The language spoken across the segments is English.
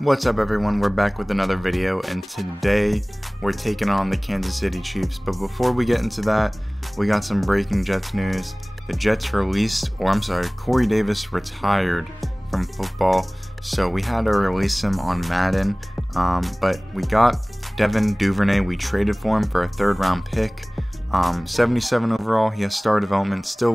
What's up everyone, we're back with another video and today we're taking on the Kansas City Chiefs. But before we get into that, we got some breaking Jets news. The Jets released, or I'm sorry, Corey Davis retired from football. So we had to release him on Madden. Um, but we got Devin Duvernay, we traded for him for a third round pick. Um, 77 overall, he has star development, still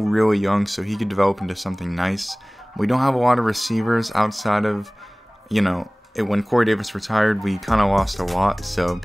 really young, so he could develop into something nice. We don't have a lot of receivers outside of, you know, it, when Corey Davis retired, we kind of lost a lot. So,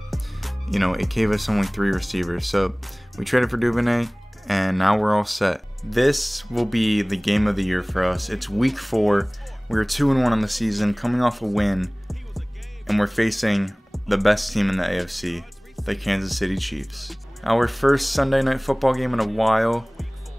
you know, it gave us only three receivers. So we traded for Duvernay, and now we're all set. This will be the game of the year for us. It's week four. We are two and one on the season, coming off a win, and we're facing the best team in the AFC, the Kansas City Chiefs. Our first Sunday night football game in a while.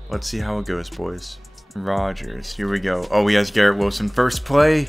Let's see how it goes, boys. Rodgers, here we go. Oh, he has Garrett Wilson. First play.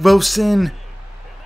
Wilson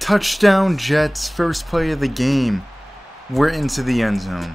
Touchdown Jets, first play of the game. We're into the end zone.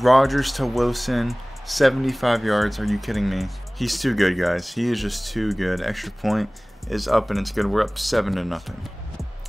Rodgers to Wilson, 75 yards. Are you kidding me? He's too good, guys. He is just too good. Extra point is up and it's good. We're up 7 to nothing.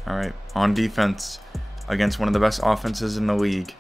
All right, on defense against one of the best offenses in the league.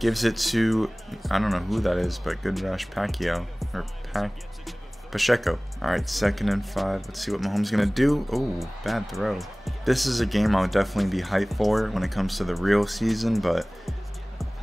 Gives it to, I don't know who that is, but good Rush Pacquiao. Or Pac. Pacheco. Alright, second and five. Let's see what Mahomes going to do. Oh, bad throw. This is a game I would definitely be hyped for when it comes to the real season, but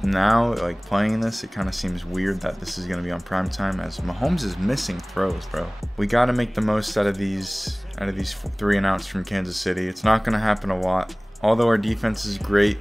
now, like, playing this, it kind of seems weird that this is going to be on prime time as Mahomes is missing throws, bro. We got to make the most out of these out of these three and outs from Kansas City. It's not going to happen a lot. Although our defense is great,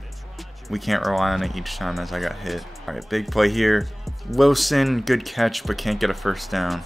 we can't rely on it each time as I got hit. All right, big play here. Wilson, good catch, but can't get a first down.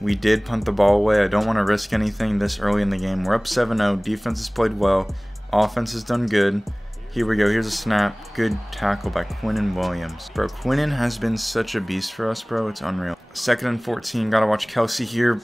We did punt the ball away. I don't want to risk anything this early in the game. We're up 7-0. Defense has played well. Offense has done good. Here we go. Here's a snap. Good tackle by Quinnen Williams. Bro, Quinnen has been such a beast for us, bro. It's unreal. Second and 14. Got to watch Kelce here.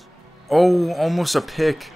Oh, almost a pick.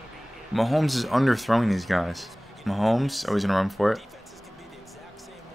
Mahomes is underthrowing these guys. Mahomes, oh, he's going to run for it.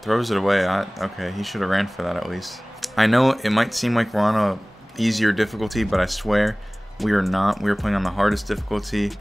Throws it away. I, okay, he should have ran for that at least. I know it might seem like we're on a easier difficulty, but I swear we are not. We are playing on the hardest difficulty.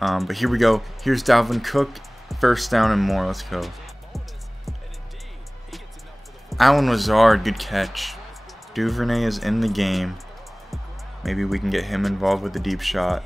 Um, but here we go. Here's Dalvin Cook. First down and more. Let's go. Allen Lazard. Good catch. Duvernay is in the game. Maybe we can get him involved with the deep shot.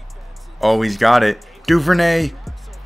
Oh, he's got it. Duvernay.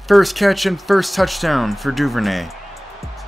First catch and first touchdown for Duvernay.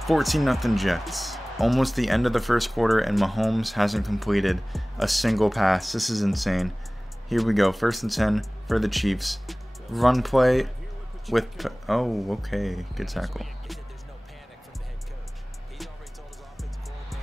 14 0 Jets. Almost the end of the first quarter, and Mahomes hasn't completed a single pass. This is insane. Here we go. First and 10 for the Chiefs. Run play with... Oh, okay. Good tackle.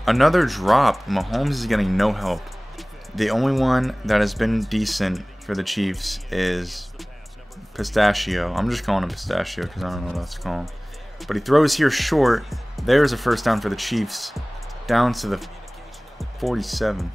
Another drop. Mahomes is getting no help. The only one that has been decent for the Chiefs is Pistachio. I'm just calling him Pistachio because I don't know what else to call him. But he throws here short. There's a first down for the Chiefs. Down to the 47.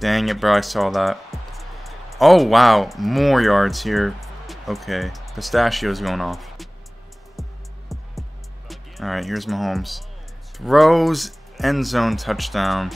Dang it, bro. I saw that. Oh, wow. More yards here. Okay. Pistachio's going off. Alright, here's Mahomes. Throws. End zone touchdown.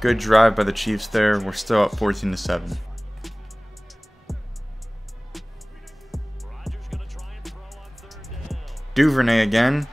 Good drive by the Chiefs there. We're still up 14 to 7. Duvernay again.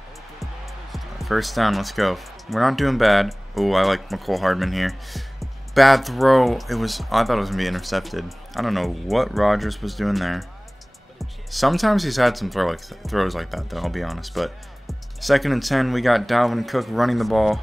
First down, let's go. We're not doing bad. Oh, I like Mecole Hardman here bad throw. It was, I thought it was to be intercepted. I don't know what Rodgers was doing there. Sometimes he's had some throw like throws like that, though, I'll be honest. But second and 10, we got Dalvin Cook running the ball,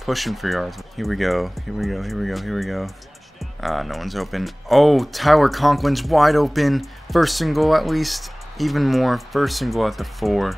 pushing for yards. Here we go. Here we go. Here we go. Here we go. Ah, no one's open. Oh, Tyler Conklin's wide open. First single at least. Even more. First single at the four.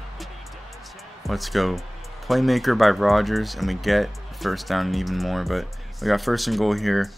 Let's go. Playmaker by Rodgers, and we get first down and even more. But we got first and goal here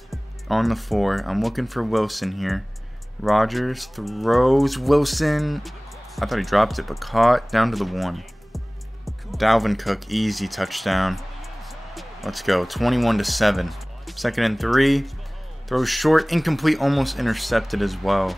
on the four. I'm looking for Wilson here. Rodgers throws Wilson. I thought he dropped it, but caught down to the one. Dalvin Cook, easy touchdown. Let's go. 21 to 7. Second and three. Throws short, incomplete, almost intercepted as well.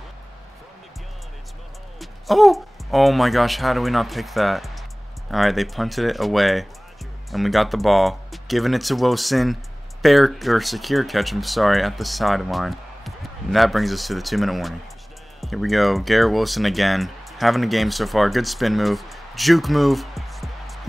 Oh! Oh my gosh, how do we not pick that? Alright, they punted it away. And we got the ball. Giving it to Wilson fair or secure catch, I'm sorry, at the sideline. And that brings us to the two minute warning. Here we go. Garrett Wilson again. Having a game so far. Good spin move. Juke move.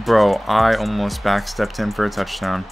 Bro, I almost backstepped him for a touchdown.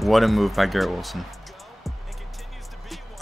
What a move by Garrett Wilson.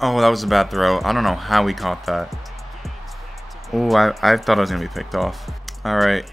Oh, that was a bad throw. I don't know how he caught that. Oh, I, I thought I was going to be picked off. All right.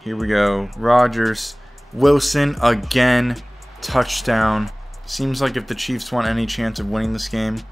Here we go. Rodgers. Wilson again. Touchdown. Seems like if the Chiefs want any chance of winning this game,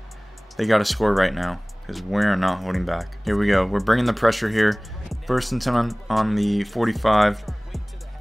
they got to score right now because we're not holding back. Here we go. We're bringing the pressure here. First and 10 on, on the 45.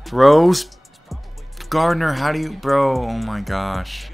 Throws. Gardner, how do you... Bro, oh my gosh.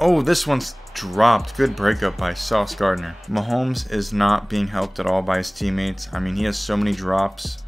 Oh, this one's dropped. Good breakup by Sauce Gardner. Mahomes is not being helped at all by his teammates. I mean, he has so many drops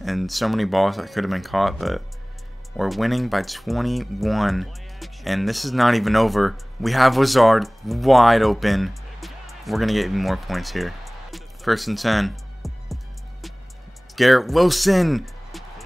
and so many balls that could have been caught, but we're winning by 21. And this is not even over. We have Lazard wide open. We're going to get even more points here. First and 10. Garrett Wilson.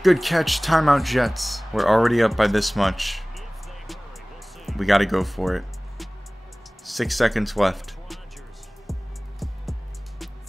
Good catch. Timeout Jets. We're already up by this much. We got to go for it. Six seconds left.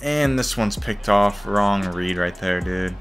And this one's picked off. Wrong read right there, dude.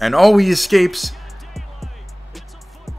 And oh, he escapes.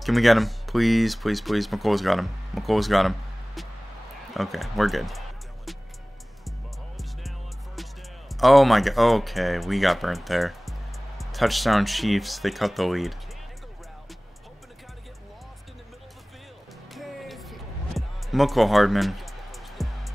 Can we get him? Please, please, please. Mecole's got him. Mecole's got him. Okay, we're good. Oh my god. Okay, we got burnt there. Touchdown Chiefs. They cut the lead. Mecole Hardman.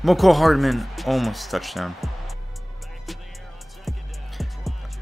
Mecole Hardman almost touchdown.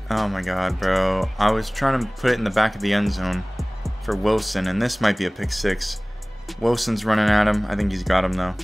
Oh my god, bro. I was trying to put it in the back of the end zone for Wilson, and this might be a pick six. Wilson's running at him. I think he's got him, though.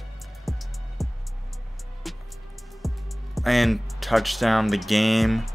And touchdown. The game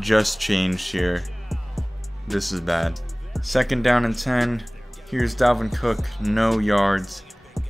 just changed here. This is bad. Second down and 10. Here's Dalvin Cook. No yards.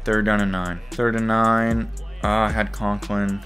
Third down and 9. Third and 9. Ah, uh, had Conklin.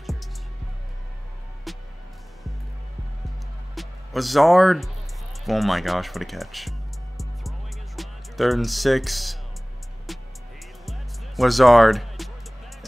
Lazard. Oh my gosh, what a catch. Third and six. Lazard.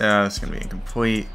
Yeah, that's going to be incomplete.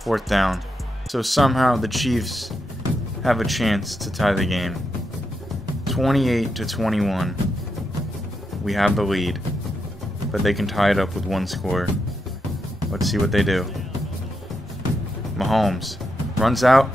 Fourth down. So somehow the Chiefs have a chance to tie the game. 28 to 21. We have the lead, but they can tie it up with one score. Let's see what they do. Mahomes runs out,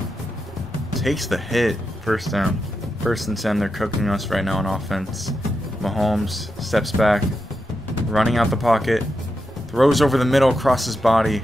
takes the hit, First down. First and 10, they're cooking us right now on offense. Mahomes steps back, running out the pocket, throws over the middle crosses body.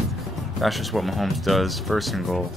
That's just what Mahomes does. First and goal.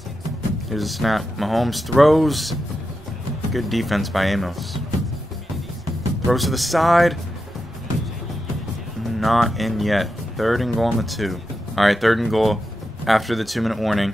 Here's a snap. Mahomes throws. Good defense by Amos. Throws to the side. Not in yet. Third and goal on the two. Alright, third and goal after the two minute warning.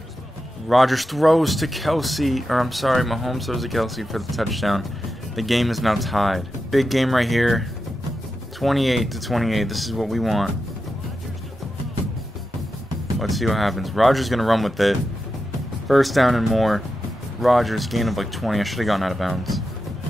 Rodgers throws to Kelce, or I'm sorry, Mahomes throws to Kelce for the touchdown. The game is now tied. Big game right here. 28 to 28. This is what we want. Let's see what happens. Rodgers going to run with it. First down and more. Rodgers, gain of like 20. I should have gotten out of bounds.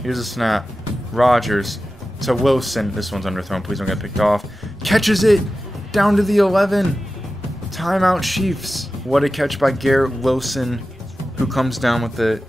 Here's a snap. Rodgers to Wilson. This one's underthrown. Please don't get picked off. Catches it down to the 11. Timeout Chiefs. What a catch by Garrett Wilson, who comes down with it.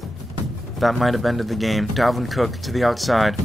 That might have ended the game. Dalvin Cook to the outside.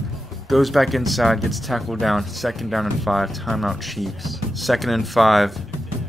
Goes back inside, gets tackled down. Second down and five. Timeout Chiefs. Second and five.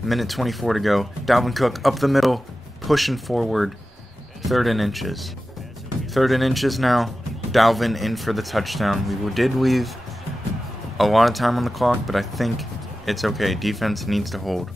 Minute 24 to go. Dalvin Cook up the middle, pushing forward. Third and inches. Third and inches now. Dalvin in for the touchdown. We did leave a lot of time on the clock, but I think it's okay. Defense needs to hold.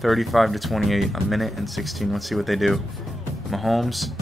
35 to 28, a minute and 16. Let's see what they do. Mahomes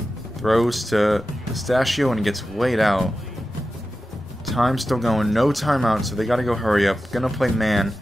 throws to Pistachio and gets laid out. Time still going, no timeout, so they got to go hurry up. Gonna play man.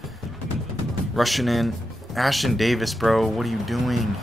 Rushing in. Ashtyn Davis, bro, what are you doing?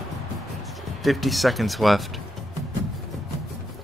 50 seconds left.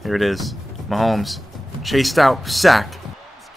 Here it is. Mahomes chased out, sack.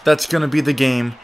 That's gonna be the game.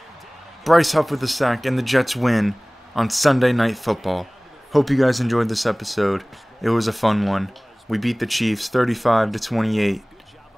Bryce Huff with the sack, and the Jets win on Sunday Night Football. Hope you guys enjoyed this episode. It was a fun one. We beat the Chiefs 35 to 28.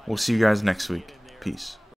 We'll see you guys next week. Peace.